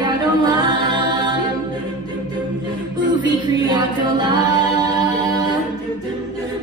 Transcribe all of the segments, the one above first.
Yad Olam Uvi Kriyat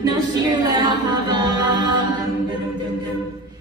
Nashir Le'ahava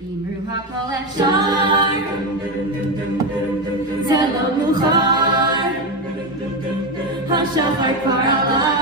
Imru HaKol Efshar Zelo Muchar Hashachar Kvar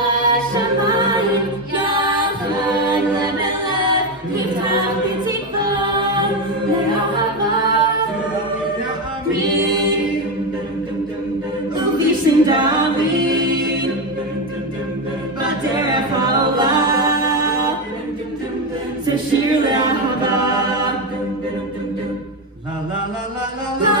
la la la La la.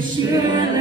谢